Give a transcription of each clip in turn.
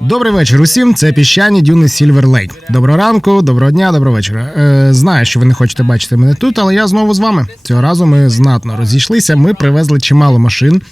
Добрий вечір усім. Це піщані дюни Сільвер Лейк. Доброго ранку, доброго дня, доброго вечора. Е, знаю, що ви не хочете бачити мене тут, але я знову з вами. Цього разу ми знатно розійшлися. Ми привезли чимало машин.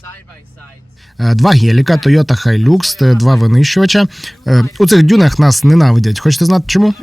Е, Два геліка, Toyota Hilux, е, два винищувача. Е, У цих дюнах нас ненавидять. Хочете знати чому?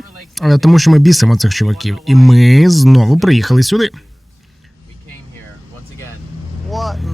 Тому що ми бісимо цих чуваків. І ми знову приїхали сюди.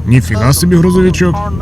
Ніфіга собі грузовичок.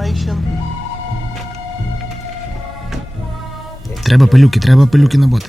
Треба пилюки, треба пилюки на боти.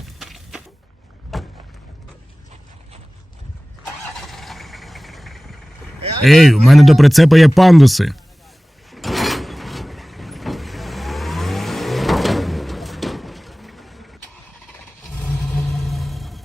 Ей, у мене до прицепа є пандуси.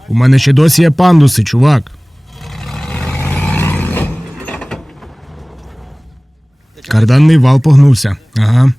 У мене ще досі є пандуси, чувак. Карданний вал погнувся. Ага.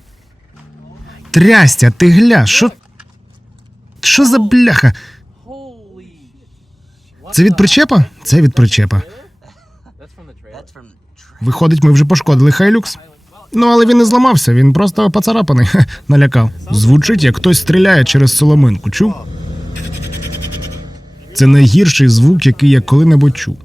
Трястя, ти гля, що. Що за бляха? Це від причепа? Це від причепа. Виходить, ми вже пошкодили Хайлюкс. Ну, але він не зламався, він просто поцарапаний, налякав. Звучить, як хтось стріляє через соломинку. Чув? Це найгірший звук, який я коли-небудь чув.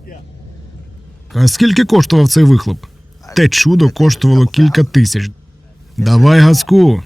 А скільки коштував цей вихлоп? Те чудо коштувало кілька тисяч. Давай газку.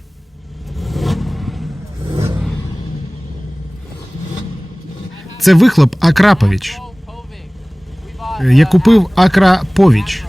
Це вихлоп Акрапович. Е, Я купив Акрапович.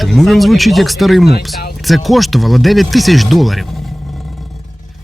Чому він звучить як старий мопс? Це коштувало 9 тисяч доларів.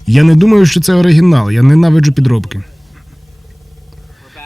Я не думаю, що це оригінал. Я ненавиджу підробки.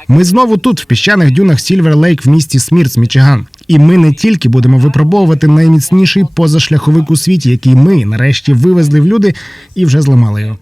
Ми знову тут, в піщаних дюнах Сільвер Лейк в місті Смірц, Мічиган. І ми не тільки будемо випробовувати найміцніший позашляховик у світі, який ми нарешті вивезли в люди і вже зламали його.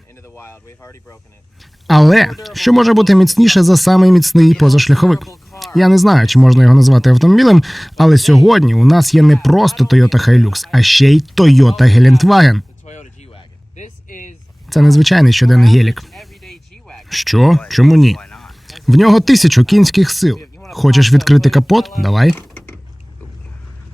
Але що може бути міцніше за самий міцний позашляховик? Я не знаю, чи можна його назвати автомобілем, але сьогодні у нас є не просто Toyota Hilux, а ще й Toyota is Це незвичайний щоденний гелік. Що? Чому ні? В нього тисячу кінських сил. Хочеш відкрити капот? Давай.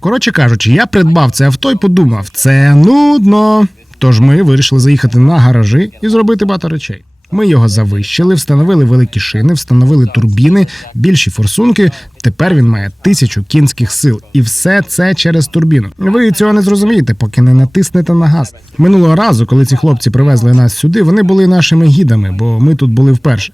Коротше кажучи, я придбав це авто і подумав, це нудно. Тож ми вирішили заїхати на гаражі і зробити багато речей. Ми його завищили, встановили великі шини, встановили турбіни, більші форсунки. Тепер він має тисячу кінських сил, і все це через турбіну. Ви цього не зрозумієте, поки не натиснете на газ. Минулого разу, коли ці хлопці привезли нас сюди, вони були нашими гідами, бо ми тут були вперше.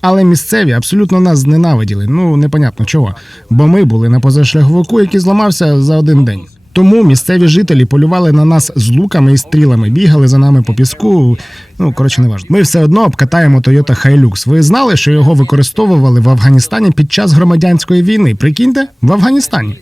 Але місцеві абсолютно нас зненавиділи. Ну непонятно чого. Бо ми були на позашляховику, який зламався за один день. Тому місцеві жителі полювали на нас з луками і стрілами, бігали за нами по піску. Ну коротше, не важливо. Ми все одно обкатаємо Toyota Hilux. Ви знали, що його використовували в Афганістані під час громадянської війни? Прикиньте, в Афганістані.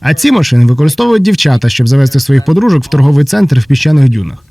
А ці машини використовують дівчата, щоб завести своїх подружок в торговий центр в піщаних дюнах.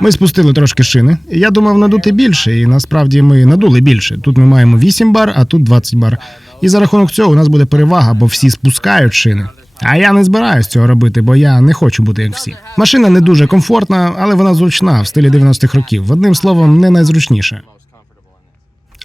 Ми спустили трошки шини. Я думав надути більше, і насправді ми надули більше. Тут ми маємо 8 бар, а тут 20 бар. І за рахунок цього у нас буде перевага, бо всі спускають шини. А я не збираюсь цього робити, бо я не хочу бути як всі. Машина не дуже комфортна, але вона зручна в стилі 90-х років. Одним словом, не найзручніше.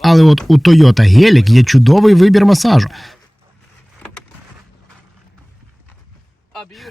Але от у Toyota Гелік є чудовий вибір масажу.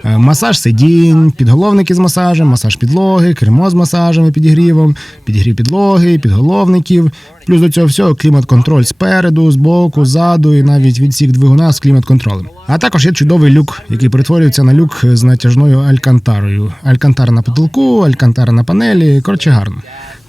Масаж сидінь, підголовники з масажем, масаж підлоги, кермо з масажем і підігрівом, підігрів підлоги, підголовників. Плюс до цього всього клімат-контроль спереду, збоку, ззаду і навіть відсік двигуна з клімат-контролем. А також є чудовий люк, який перетворюється на люк з натяжною алькантарою. Алькантара на потолку, алькантара на панелі. Коротше, гарно.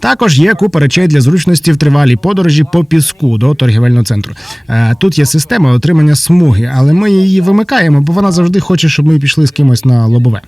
Також є купа речей для зручності в тривалій подорожі по піску до торгівельного центру. Е, Тут є система отримання смуги, але ми її вимикаємо, бо вона завжди хоче, щоб ми пішли з кимось на лобове.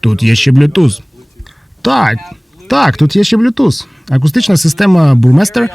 Тут є ще блютуз. Так, так, тут є ще Bluetooth. Акустична система Burmester.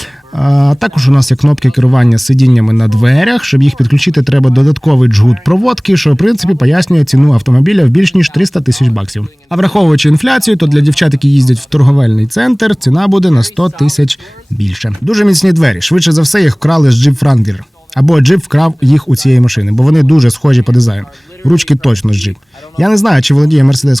А також у нас є кнопки керування сидіннями на дверях. Щоб їх підключити, треба додатковий джгут проводки, що в принципі пояснює ціну автомобіля в більш ніж 300 тисяч баксів. А враховуючи інфляцію, то для дівчат, які їздять в торговельний центр, ціна буде на 100 тисяч більше. Дуже міцні двері. Швидше за все, їх вкрали з Jeep Wrangler. Або Jeep вкрав їх у цієї машини, бо вони дуже схожі по дизайну. Ручки точно з. Я не знаю, чи володіє Мерседес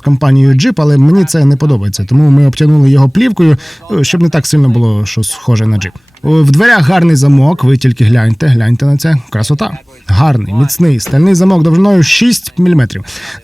компанією Jeep, але мені це не подобається. Тому ми обтянули його плівкою, е, щоб не так сильно було що схоже на Jeep. В дверях гарний замок. Ви тільки гляньте, гляньте на це. Красота. Гарний, міцний, стальний замок довжиною 6 мм.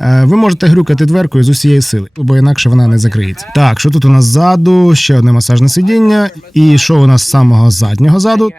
Ви можете грюкати дверкою з усієї сили, бо інакше вона не закриється. Так, що тут у нас ззаду? Ще одне масажне сидіння. І що у нас з самого заднього заду?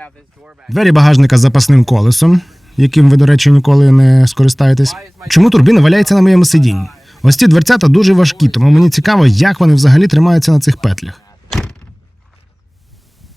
Двері багажника з запасним колесом, яким ви, до речі, ніколи не скористаєтесь. Чому турбіна валяється на моєму сидінні? Ось ці дверцята дуже важкі, тому мені цікаво, як вони взагалі тримаються на цих петлях.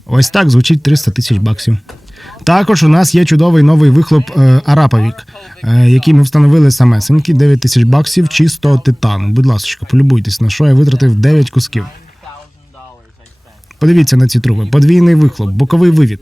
Ось так звучить 300 тисяч баксів. Також у нас є чудовий новий вихлоп е, Араповік, е, який ми встановили самесенькі 9 тисяч баксів чистого титану. Будь ласка, полюбуйтесь, на що я витратив 9 кусків. Подивіться на ці труби. Подвійний вихлоп, боковий вивід.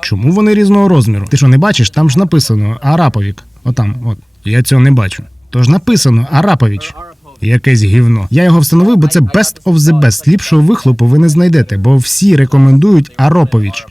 Чому вони різного розміру? Ти що не бачиш? Там ж написано Араповік. Отам, от. Я цього не бачу. Тож написано Араповіч. Якесь гівно. Я його встановив, бо це best of the best. Ліпшого вихлопу ви не знайдете, бо всі рекомендують weld.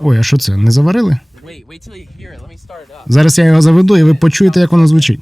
Ой, а що це? Не заварили? Зараз я його заведу, і ви почуєте, як воно звучить.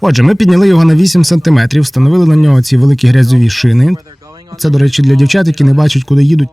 Отже, ми підняли його на 8 сантиметрів, встановили на нього ці великі грязові шини. Це, до речі, для дівчат, які не бачать, куди їдуть.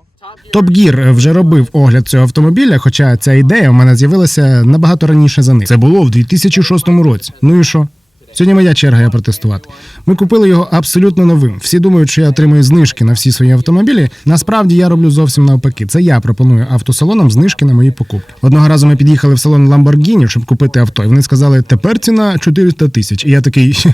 Топ Гір вже робив огляд цього автомобіля, хоча ця ідея в мене з'явилася набагато раніше за них. Це було в 2006 році. Ну і що? Сьогодні моя черга я протестувати. Ми купили його абсолютно новим. Всі думають, що я отримую знижки на всі свої автомобілі. Насправді я роблю зовсім навпаки. Це я пропоную автосалонам знижки на мої покупки. Одного разу ми під'їхали в салон Lamborghini, щоб купити авто, і вони сказали, тепер ціна 400 тисяч. І я такий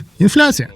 інфляція.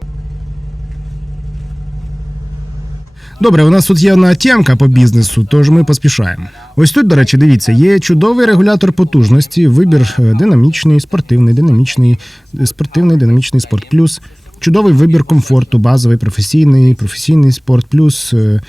Добре, у нас тут є одна тємка по бізнесу, тож ми поспішаємо. Ось тут, до речі, дивіться, є чудовий регулятор потужності, вибір е, динамічний, спортивний, динамічний, спортивний, динамічний спорт плюс. Чудовий вибір комфорту, базовий, професійний, професійний спорт плюс, е,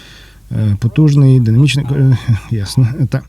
е, потужний, динамічний. Ясно. Так.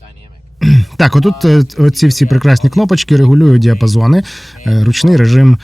Так, отут оці всі прекрасні кнопочки регулюють діапазони, ручний режим.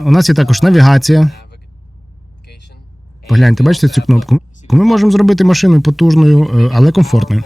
У нас є також навігація. Погляньте, бачите цю кнопку? Ми можемо зробити машину потужною, але комфортною.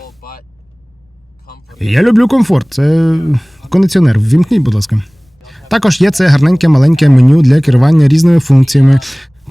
Я люблю комфорт. Це кондиціонер. Ввімкніть, будь ласка. Також є це гарненьке маленьке меню для керування різними функціями.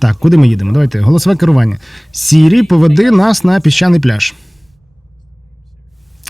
Так, куди ми їдемо? Давайте голосове керування. Сірі, поведи нас на піщаний пляж.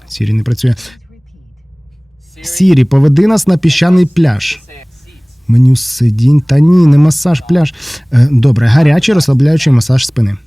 Сірі не працює. Сірі, поведи нас на піщаний пляж. Меню сидінь. Та ні, не масаж пляж. Е, Добре, гарячий розслабляючий масаж спини.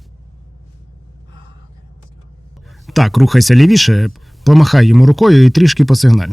Так, рухайся лівіше, помахай йому рукою і трішки посигналь.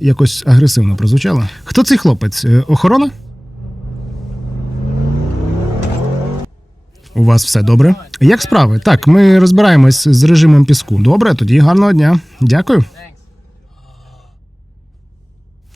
Якось агресивно прозвучало. Хто цей хлопець? Е, Охорона? У вас все добре? Як справи? Так, ми розбираємось з режимом піску. Добре, тоді гарного дня. Дякую.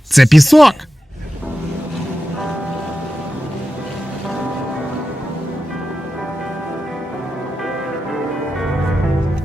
Це пісок.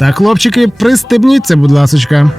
Так, хлопчики, пристебніться, будь ласочка.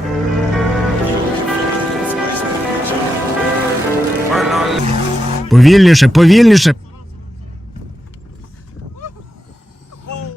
Повільніше, повільніше.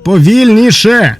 Повільніше.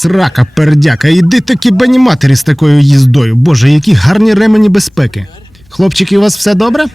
Срака, пердяка, іди таки бані матері з такою їздою. Боже, які гарні ремені безпеки. Хлопчики, у вас все добре?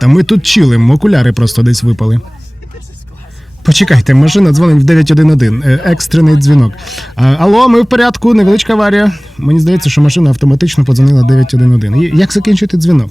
Та ми тут чилим, окуляри просто десь випали. Почекайте, машина дзвонить в 911, е, екстрений дзвінок. А, алло, ми в порядку, невеличка аварія. Мені здається, що машина автоматично подзвонила 911. Як закінчити дзвінок?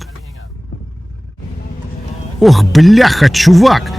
Ох, бляха, чувак!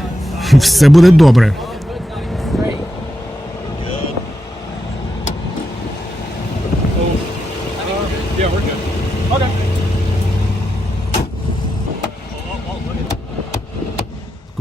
Все буде добре.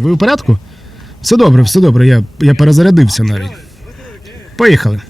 Ви в порядку? Все добре, все добре. Я, я перезарядився навіть. Поїхали.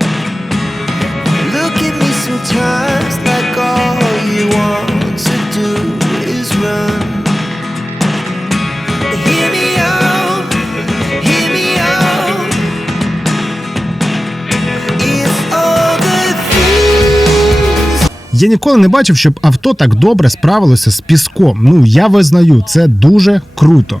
Я ніколи не бачив, щоб авто так добре справилося з піском. Ну, я визнаю, це дуже круто.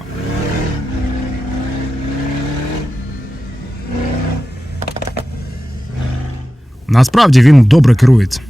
Насправді він добре керується.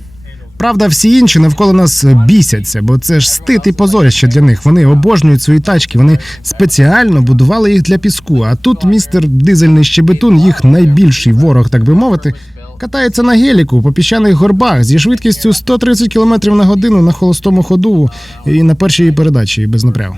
Правда, всі інші навколо нас бісяться, бо це ж стид і позорище для них. Вони обожнюють свої тачки, вони спеціально будували їх для піску. А тут містер дизельний щебетун, їх найбільший ворог, так би мовити, катається на геліку по піщаних горбах зі швидкістю 130 км на годину на холостому ходу і на першій передачі без напрягу.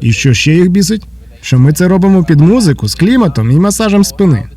І що ще їх бісить? Що ми це робимо під музику з кліматом і масажем спини.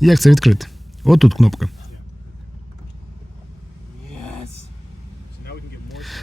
Як це відкрити? Отут кнопка.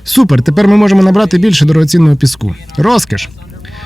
Супер, тепер ми можемо набрати більше дорогоцінного піску. Розкіш.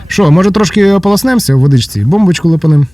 Що, може трошки ополоснемося у водичці, бомбочку лопанем?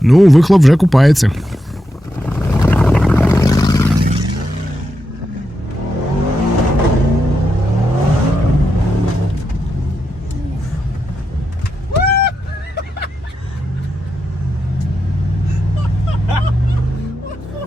Ну, вихлоп вже купається.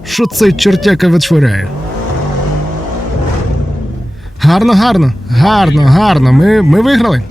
Що цей чортяка витворяє? Гарно, гарно, гарно, гарно. Ми, ми виграли.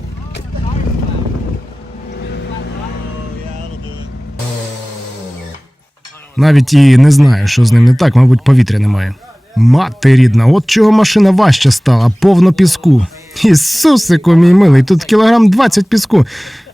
Навіть і не знаю, що з ним не так, мабуть, повітря немає. Мати рідна, от чого машина важча стала, повно піску. Ісусику, мій милий, тут кілограм 20 піску.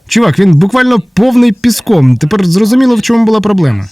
Чувак, він буквально повний піском. Тепер зрозуміло, в чому була проблема.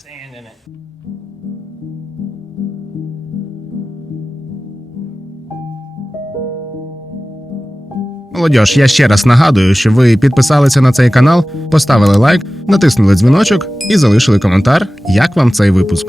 Молодіж, я ще раз нагадую, що ви підписалися на цей канал, поставили лайк, натиснули дзвіночок і залишили коментар, як вам цей випуск.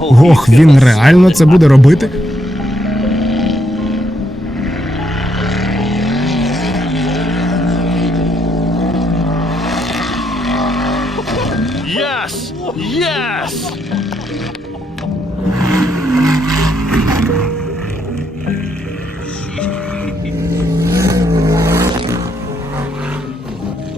Ох, він реально це буде робити?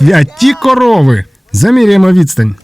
Святі корови! Заміряємо відстань.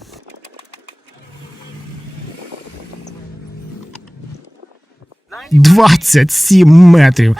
Двадцять сім метрів.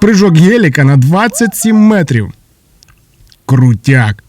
Прыжок геліка на 27 метрів. Крутяк.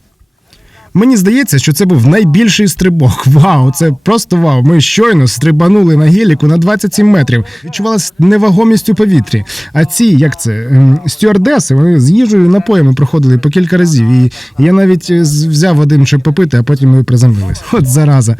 Мені здається, що це був найбільший стрибок. Вау, це просто вау. Ми щойно стрибанули на геліку на 27 метрів. Відчувалась невагомість у повітрі. А ці, як це, ем, стюардеси, вони з їжею напоями проходили по кілька разів. І я навіть е, взяв один, щоб попити, а потім ми приземлились. От зараза.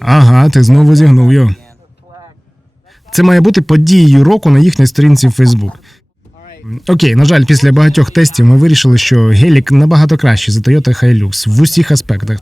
Ага, ти знову зігнув його. Це має бути подією року на їхній сторінці в Фейсбук. Окей, на жаль, після багатьох тестів ми вирішили, що гелік набагато кращий за Toyota Hilux в усіх аспектах.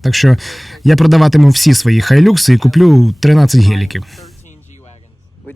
Так що я продаватиму всі свої хайлюкси і куплю 13 геліків.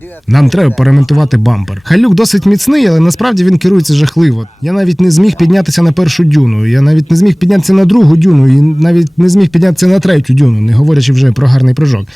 13 Нам треба поремонтувати бампер. Хайлюк досить міцний, але насправді він керується жахливо. Я навіть не зміг піднятися на першу дюну. Я навіть не зміг піднятися на другу дюну, і навіть не зміг піднятися на третю дюну, не говорячи вже про гарний прыжок.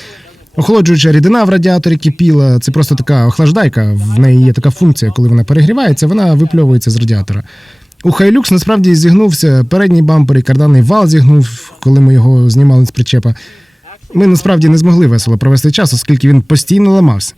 Охолоджуюча рідина в радіаторі кипіла. Це просто така охлаждайка. В неї є така функція, коли вона перегрівається, вона випльовується з радіатора. У Хайлюкс насправді зігнувся передній бампер і карданний вал зігнув, коли ми його знімали з причепа. Ми насправді не змогли весело провести час, оскільки він постійно ламався.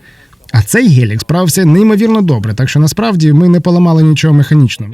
А цей гелік справився неймовірно добре, так що насправді ми не поламали нічого механічного.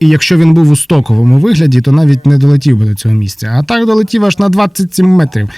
І якщо він був у стоковому вигляді, то навіть не долетів би до цього місця. А так долетів аж на 27 метрів.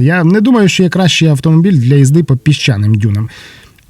Я не думаю, що є кращий автомобіль для їзди по піщаним дюнам.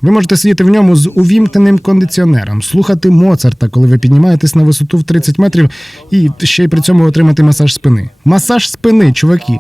Ви можете сидіти в ньому з увімкненим кондиціонером, слухати Моцарта, коли ви піднімаєтесь на висоту в 30 метрів, і ще й при цьому отримати масаж спини. Масаж спини, чуваки.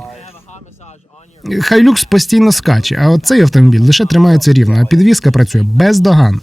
Хайлюкс постійно скаче, а от цей автомобіль лише тримається рівно, а підвізка працює бездоганно.